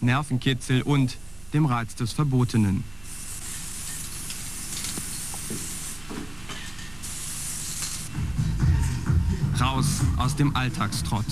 Nervenkitzel und dem Reiz des Verbotenen. Raus aus dem Alltagstrott.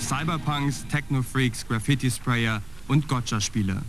Cyberpunks, Techno-Freaks, Graffiti-Sprayer und Gotcha-Spieler.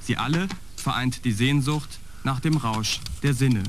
Sie alle vereint die Sehnsucht nach dem Rausch der Sinne.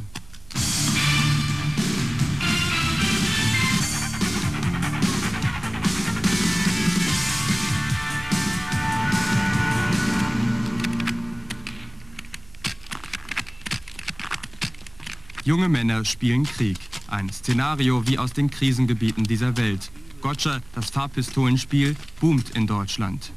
Junge Männer spielen Krieg. Ein Szenario wie aus den Krisengebieten dieser Welt. Gotcha, das Farbpistolenspiel, boomt in Deutschland.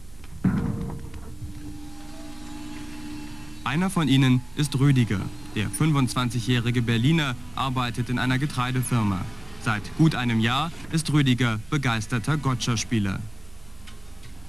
Einer von ihnen ist Rüdiger. Der 25-jährige Berliner arbeitet in einer Getreidefirma. Seit gut einem Jahr ist Rüdiger begeisterter Gotcha-Spieler.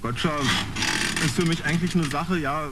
Gotcha ist für mich eigentlich eine Sache, ja,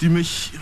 die mich,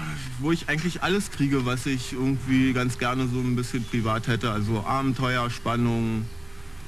wo ich eigentlich alles kriege, was ich irgendwie ganz gerne so ein bisschen privat hätte. Also Abenteuer, Spannung,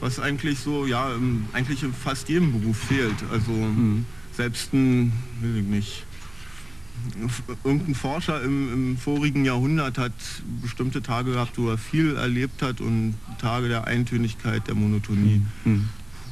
was eigentlich so, ja, eigentlich in fast jedem Beruf fehlt. Also mhm. selbst ein, will ich nicht, irgendein Forscher im, im, vorigen Jahrhundert hat bestimmte Tage gehabt, wo er viel erlebt hat und Tage der Eintönigkeit, der Monotonie. Mhm.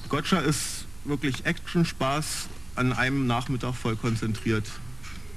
Gotcha ist wirklich Action-Spaß an einem Nachmittag voll konzentriert.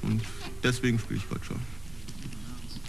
Und deswegen spiele ich Gotcha.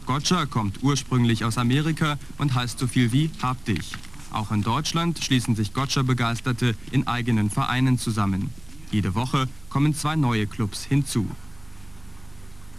Gotcha kommt ursprünglich aus Amerika und heißt so viel wie Hab dich. Auch in Deutschland schließen sich Gotcha-Begeisterte in eigenen Vereinen zusammen. Jede Woche kommen zwei neue Clubs hinzu.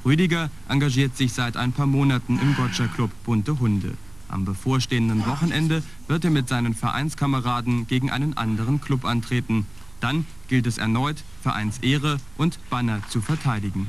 Rüdiger engagiert sich seit ein paar Monaten im Gotcha-Club Bunte Hunde. Am bevorstehenden Wochenende wird er mit seinen Vereinskameraden gegen einen anderen Club antreten. Dann gilt es erneut, Vereinsehre und Banner zu verteidigen.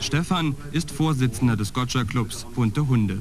Stefan ist Vorsitzender des Gotcha-Clubs Bunte Hunde.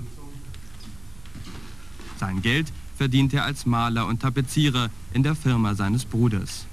Sein Geld verdient er als Maler und Tapezierer in der Firma seines Bruders.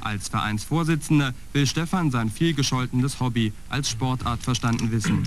Als Vereinsvorsitzender will Stefan sein vielgescholtenes Hobby als Sportart verstanden wissen.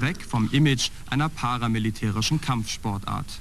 Weg vom Image einer paramilitärischen Kampfsportart.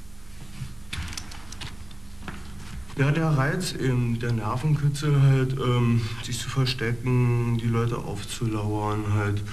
Ja, der Reiz, eben der Nervenkitzel halt, ähm, sich zu verstecken, die Leute aufzulauern halt.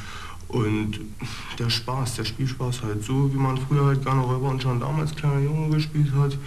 Und der Spaß, der Spielspaß halt, so wie man früher halt gerne Räuber und Gendarm als kleiner Junge gespielt hat,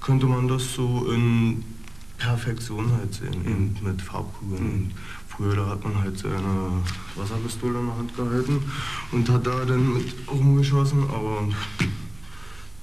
könnte man das so in Perfektion halt sehen, mhm. eben mit Farbkugeln. Mhm. Früher da hat man halt seine Wasserpistole in der Hand gehalten und hat da dann mit rumgeschossen, aber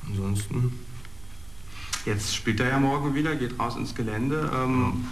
ansonsten. Jetzt spielt er ja morgen wieder, geht raus ins Gelände. Ähm.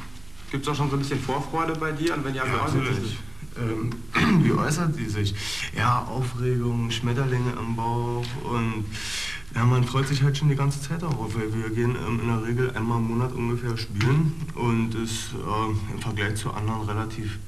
Gibt es auch schon so ein bisschen Vorfreude bei dir? Und wenn ja, ja natürlich. Ähm, wie äußert sie sich? Ja, Aufregung, Schmetterlinge im Bauch und ja, man freut sich halt schon die ganze Zeit darauf, weil wir gehen ähm, in der Regel einmal im Monat ungefähr spielen und ist äh, im Vergleich zu anderen relativ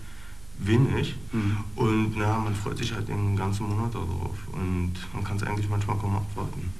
wenig. Mhm. Und na, man freut sich halt den ganzen Monat darauf und man kann es eigentlich manchmal kaum abwarten.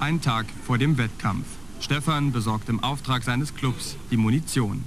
Ein Tag vor dem Wettkampf. Stefan besorgt im Auftrag seines Clubs die Munition.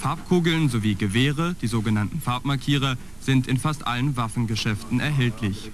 Farbkugeln sowie Gewehre, die sogenannten Farbmarkierer, sind in fast allen Waffengeschäften erhältlich.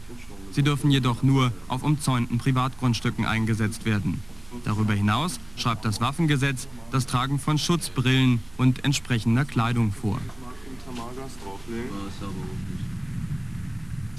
Sie dürfen jedoch nur auf umzäunten Privatgrundstücken eingesetzt werden. Darüber hinaus schreibt das Waffengesetz das Tragen von Schutzbrillen und entsprechender Kleidung vor.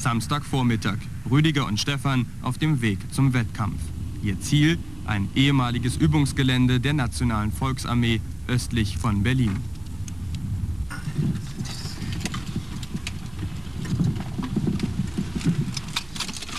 Samstagvormittag. Rüdiger und Stefan auf dem Weg zum Wettkampf. Ihr Ziel ein ehemaliges Übungsgelände der Nationalen Volksarmee östlich von Berlin.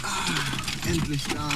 Ah, endlich da.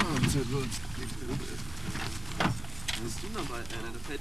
Oh, sehr gut. Was ist denn dabei? Äh, da fällt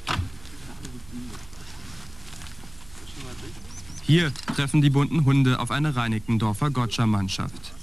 hier treffen die bunten Hunde auf eine Reinickendorfer Gotcha-Mannschaft.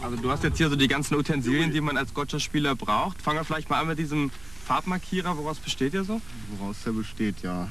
Also du hast jetzt hier so die ganzen Utensilien, die man als Gotcha-Spieler braucht. Fangen wir vielleicht mal an mit diesem Farbmarkierer. Woraus besteht der so? Woraus der besteht, ja.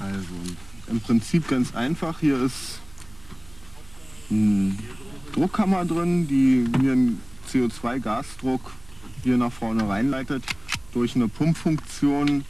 Also, im Prinzip ganz einfach. Hier ist ein Druckkammer drin, die mir einen CO2-Gasdruck hier nach vorne reinleitet. Durch eine Pumpfunktion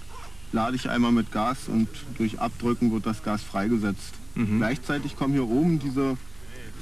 lade ich einmal mit Gas und durch Abdrücken wird das Gas freigesetzt. Mhm. Gleichzeitig kommen hier oben diese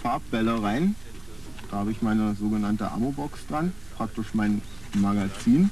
Farbbälle rein. Da habe ich meine sogenannte Ammo-Box dran, praktisch mein Magazin.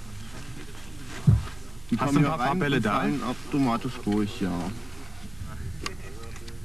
Die Hast kommen hier rein Farbbälle und da? fallen automatisch durch, ja.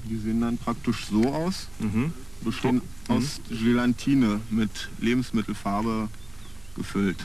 Die sehen dann praktisch so aus, Mhm. bestehen aus Gelatine mit Lebensmittelfarbe gefüllt.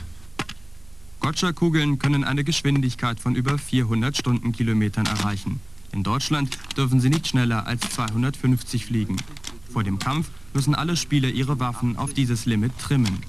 Gotcha-Kugeln können eine Geschwindigkeit von über 400 Stundenkilometern erreichen. In Deutschland dürfen sie nicht schneller als 250 fliegen. Vor dem Kampf müssen alle Spieler ihre Waffen auf dieses Limit trimmen.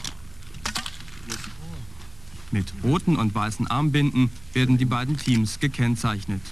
Mit roten und weißen Armbinden werden die beiden Teams gekennzeichnet.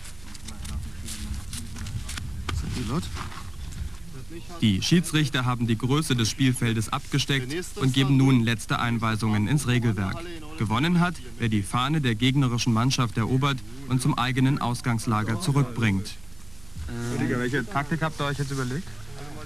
Die Schiedsrichter haben die Größe des Spielfeldes abgesteckt und geben nun letzte Einweisungen ins Regelwerk. Gewonnen hat, wer die Fahne der gegnerischen Mannschaft erobert und zum eigenen Ausgangslager zurückbringt. Welche Taktik habt ihr euch jetzt überlegt?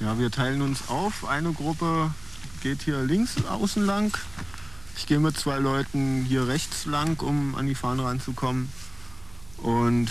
Ja, wir teilen uns auf. Eine Gruppe geht hier links außen lang. Ich gehe mit zwei Leuten hier rechts lang, um an die Fahne ranzukommen. Und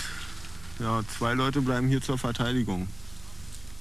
ja, zwei Leute bleiben hier zur Verteidigung.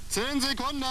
Zehn Sekunden.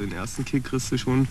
Den ersten Kick kriegst du schon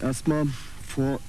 erstmal vor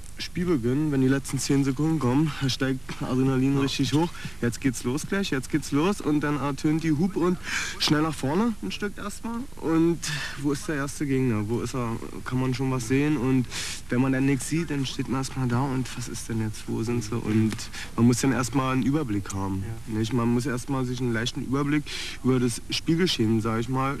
Spielbeginn, wenn die letzten 10 Sekunden kommen, steigt Adrenalin richtig hoch. Jetzt geht's los gleich, jetzt geht's los und dann ertönt die Hub und schnell nach vorne ein Stück erstmal. Und wo ist der erste Gegner? Wo ist er? Kann man schon was sehen? Und wenn man dann nichts sieht, dann steht man erstmal da und was ist denn jetzt? Wo sind sie? Und man muss dann erstmal einen Überblick haben. Nicht? Man muss erstmal sich einen leichten Überblick über das Spielgeschehen, sage ich mal,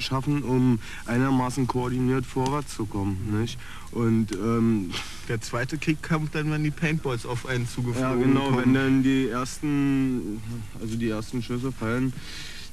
schaffen, um einigermaßen koordiniert vorwärts zu kommen. Nicht? Und ähm, Der zweite Kick kommt dann, wenn die Paintballs auf einen zugeflogen ja, genau, wenn kommen. dann die ersten, also die ersten Schüsse fallen,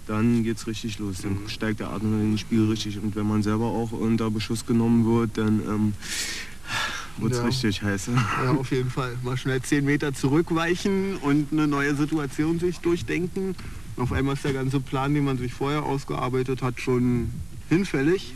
dann geht's richtig los. Dann steigt der Adrenalin ins Spiel richtig. Und wenn man selber auch unter Beschuss genommen wird, dann ähm, wird's Ja. richtig heiß. Ja, auf jeden Fall. Mal schnell 10 Meter zurückweichen und eine neue Situation sich durchdenken. Auf einmal ist der ganze Plan, den man sich vorher ausgearbeitet hat, schon hinfällig.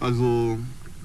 Also,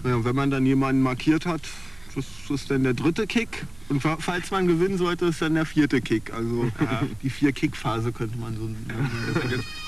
ja, wenn man dann jemanden markiert hat, das ist dann der dritte Kick. Und fa- falls man gewinnen sollte, ist dann der vierte Kick. Also die Vier-Kick-Phase könnte man so nennen.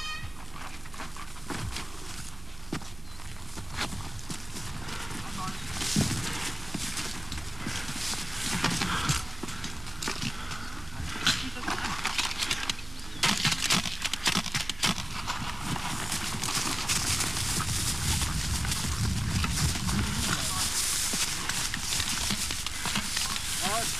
Oh, Alter,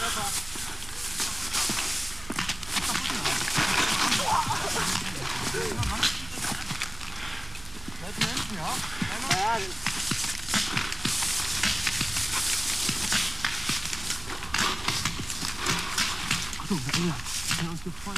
der uns gefreut.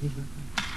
Nicht mehr.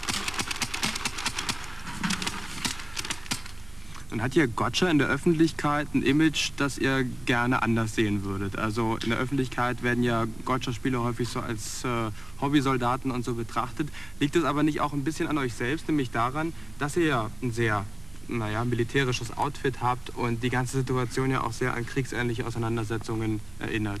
Und hat hier Gotcha in der Öffentlichkeit ein Image, das ihr gerne anders sehen würdet? Also in der Öffentlichkeit werden ja Gotcha-Spieler häufig so als äh, Hobbysoldaten und so betrachtet. Liegt es aber nicht auch ein bisschen an euch selbst, nämlich daran, dass ihr ja ein sehr naja, militärisches Outfit habt und die ganze Situation ja auch sehr an kriegsähnliche Auseinandersetzungen erinnert?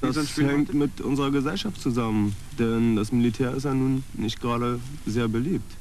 Das hängt mit unserer Gesellschaft zusammen. Denn das Militär ist ja nun nicht gerade sehr beliebt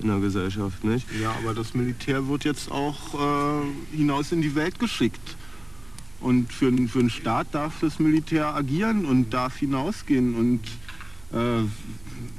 in der Gesellschaft, nicht? Ja, aber das Militär wird jetzt auch äh, hinaus in die Welt geschickt. Und für, einen- für einen Staat darf das Militär agieren und darf hinausgehen. Und äh,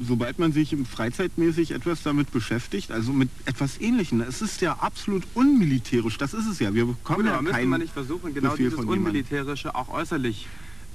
sobald man sich im freizeitmäßig etwas damit beschäftigt, also mit etwas Ähnlichem, es ist ja absolut unmilitärisch, das ist es ja. Wir bekommen Genau, ja müsste keinen man nicht versuchen, genau Befehl dieses. Unmilitärische auch äußerlich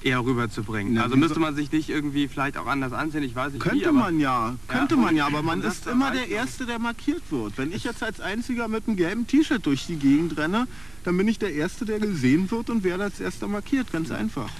eher rüberzubringen. Na, also wie müsste man sich nicht irgendwie vielleicht auch anders ansehen, ich weiß nicht wie, Könnte aber man ja, könnte Ja, man ja, aber man ist immer der. Erste, der markiert wird. Wenn ich jetzt als Einziger mit einem gelben T-Shirt durch die Gegend renne, dann bin ich der Erste, der gesehen wird und werde als Erster markiert. Ganz einfach.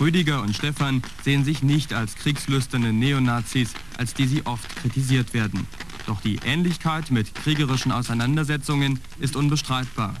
Rüdiger und Stefan sehen sich nicht als kriegslüsterne Neonazis, als die sie oft kritisiert werden. Doch die Ähnlichkeit mit kriegerischen Auseinandersetzungen ist unbestreitbar.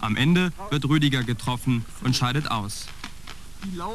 Am Ende wird Rüdiger getroffen und scheidet aus.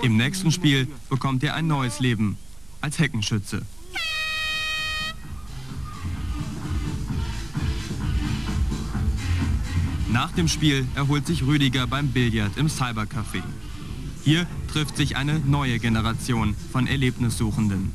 Im nächsten Spiel bekommt er ein neues Leben als Heckenschütze. Nach dem Spiel erholt sich Rüdiger beim Billard im Cybercafé. Hier trifft sich eine neue Generation von Erlebnissuchenden.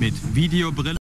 Mit Videobrille